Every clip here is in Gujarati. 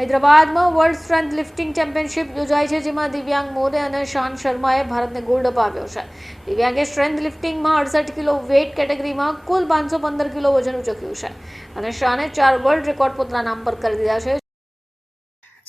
હૈદરાબાદમાં વર્લ્ડ સ્ટ્રેન્થ લિફ્ટિંગ ચેમ્પિયનશિપ યોજાઈ છે, જેમાં દિવ્યાંગ મોરે અને શાન શર્માએ ભારતને ગોલ્ડ અપાવ્યો છે. દિવ્યાંગે સ્ટ્રેન્થ લિફ્ટિંગમાં અડસઠ કિલો વેઇટ કેટેગરીમાં કુલ પાંચસો પંદર કિલો વજન ઉચક્યું છે અને શાને ચાર વર્લ્ડ રેકોર્ડ પોતાના નામ પર કરી દીધા છે.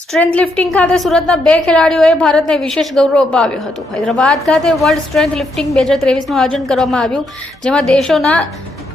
સ્ટ્રેન્થ લિફ્ટિંગ ખાતે સુરતના બે ખેલાડીઓએ ભારતને વિશેષ ગૌરવ અપાવ્યું હતું. હૈદરાબાદ ખાતે વર્લ્ડ સ્ટ્રેન્થ લિફ્ટિંગ બે હજાર ત્રેવીસનું આયોજન કરવામાં આવ્યું, જેમાં દેશોના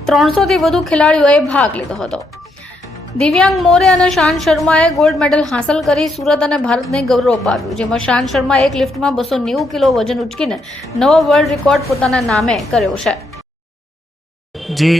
ત્રણસોથી વધુ ખેલાડીઓએ ભાગ લીધો હતો. દિવ્યાંગ મોરે અને શાન શર્માએ ગોલ્ડ મેડલ હાંસલ કરી સુરત અને ભારતને ગૌરવ અપાવ્યું, જેમાં શાન શર્મા એક લિફ્ટમાં બસો નેવું કિલો વજન ઉચકીને નવો વર્લ્ડ રેકોર્ડ પોતાના નામે કર્યો છે. જી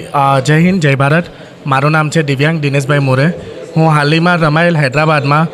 જય હિન્દ, જય ભારત. મારું નામ છે દિવ્યાંગ દિનેશભાઈ મોરે. હું હાલમાં રમાયેલ હૈદરાબાદમાં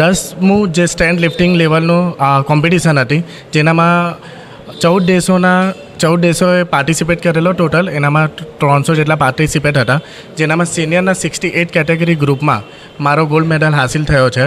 દસમું જે સ્ટેન્ડ લિફ્ટિંગ લેવલનું કોમ્પિટિશન હતી, જેનામાં ચૌદ દેશોના ચૌદ દેશોએ પાર્ટિસિપેટ કરેલો ટોટલ એનામાં ત્રણસો જેટલા પાર્ટિસિપેટ હતા. જેનામાં સિનિયરના સિક્સટી એટ કેટેગરી ગ્રુપમાં મારો ગોલ્ડ મેડલ હાસિલ થયો છે.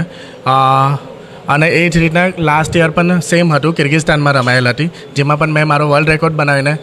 અને એ જ રીતના લાસ્ટ યર પણ સેમ હતું કિર્ગિસ્તાનમાં રમાયેલ હતી જેમાં પણ મેં મારો વર્લ્ડ રેકોર્ડ બનાવીને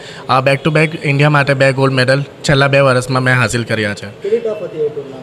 બેક ટુ બેક ઇન્ડિયા માટે બે ગોલ્ડ મેડલ છેલ્લા બે વર્ષમાં મેં હાસિલ કર્યા છે.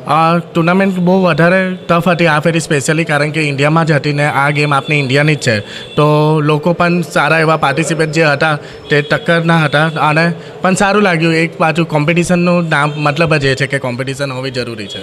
આ ટુર્નામેન્ટ બહુ વધારે ટફ હતી આ ફેરી સ્પેશિયલી કારણ કે ઇન્ડિયામાં જ હતી ને આ ગેમ આપણી ઇન્ડિયાની જ છે. તો લોકો પણ સારા એવા પાર્ટિસિપેટ જે હતા તે ટક્કરના હતા અને પણ સારું લાગ્યું. એક પાછું કોમ્પિટિશનનું નામ મતલબ જ એ છે કે કોમ્પિટિશન હોવી જરૂરી છે.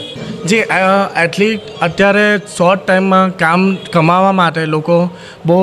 જી એથ્લીટ અત્યારે શોર્ટ ટાઈમમાં કામ કમાવા માટે લોકો બહુ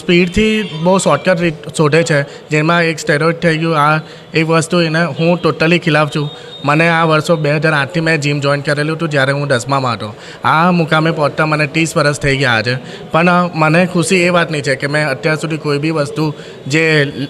સ્પીડથી બહુ શોર્ટકટ રીત શોધે છે. જેમાં એક સ્ટેરોઇડ થઈ ગયું, આ એક વસ્તુ એને હું ટોટલી ખિલાફ છું. મને આ વર્ષો બે હજાર આઠથી મેં જીમ જોઈન કરેલું હતું જ્યારે હું દસમામાં હતો. આ મુકામે પહોંચતા મને ત્રીસ વર્ષ થઈ ગયા છે પણ મને ખુશી એ વાતની છે કે મેં અત્યાર સુધી કોઈ બી વસ્તુ જે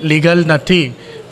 લીગલ નથી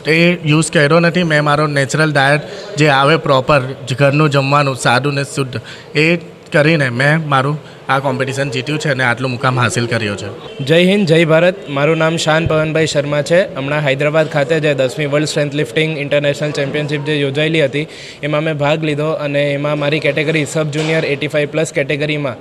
એ યુઝ કર્યો નથી. મેં મારો નેચરલ ડાયટ જે આવે પ્રોપર ઘરનું જમવાનું, સાદું ને શુદ્ધ, એ કરીને મેં મારું આ કોમ્પિટિશન જીત્યું છે અને આટલું મુકામ હાસિલ કર્યો છે. જય હિન્દ, જય ભારત. મારું નામ શાન પવનભાઈ શર્મા છે. હમણાં હૈદરાબાદ ખાતે જે દસમી world strength lifting international championship જે યોજાયેલી હતી, એમાં મેં ભાગ લીધો અને એમાં મારી category sub junior eighty five plus કેટેગરીમાં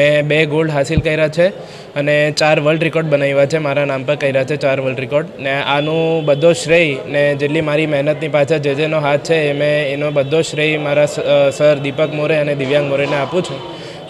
મેં બે ગોલ્ડ હાંસિલ કર્યા છે અને ચાર વર્લ્ડ રેકોર્ડ બનાવ્યા છે, મારા નામ પર કર્યા છે ચાર વર્લ્ડ રેકોર્ડ. ને આનું બધો શ્રેય ને જેટલી મારી મહેનતની પાછળ જે જેનો હાથ છે એ મેં એનો બધો શ્રેય મારા સર દીપક મોરે અને દિવ્યાંગ મોરેને આપું છું.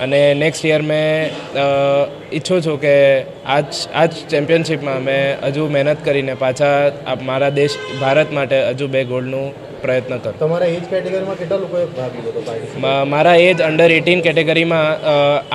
અને નેક્સ્ટ યર મેં ઈચ્છું છું કે આજ આજ ચેમ્પિયનશિપમાં મેં હજુ મહેનત કરીને પાછા મારા દેશ ભારત માટે હજુ બે ગોલ્ડનું પ્રયત્ન કરું. તમારા એજ કેટેગરીમાં કેટલા લોકોએ ભાગ લીધો હતો મારા એજ અંડર એટીન કેટેગરીમાં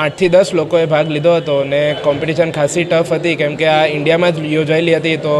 આઠથી દસ લોકોએ ભાગ લીધો હતો અને કોમ્પિટિશન ખાસી ટફ હતી. કેમ કે આ ઇન્ડિયામાં જ યોજાયેલી હતી તો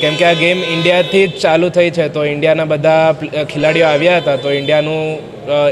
કેમ કે આ ગેમ ઇન્ડિયાથી જ ચાલુ થઈ છે. તો ઇન્ડિયાના બધા ખેલાડીઓ આવ્યા હતા તો ઇન્ડિયાનું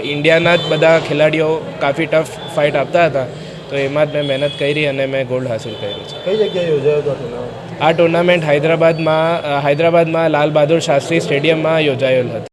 ઇન્ડિયાના જ બધા ખેલાડીઓ કાફી ટફ ફાઇટ આપતા હતા. તો એમાં જ મેં મહેનત કરી અને મેં ગોલ્ડ હાસિલ કર્યું છે. કઈ જગ્યાએ યોજાયો હતો આ ટુર્નામેન્ટ હૈદરાબાદમાં હૈદરાબાદમાં લાલ બહાદુર શાસ્ત્રી સ્ટેડિયમમાં યોજાયેલ હતી.